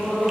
Lord.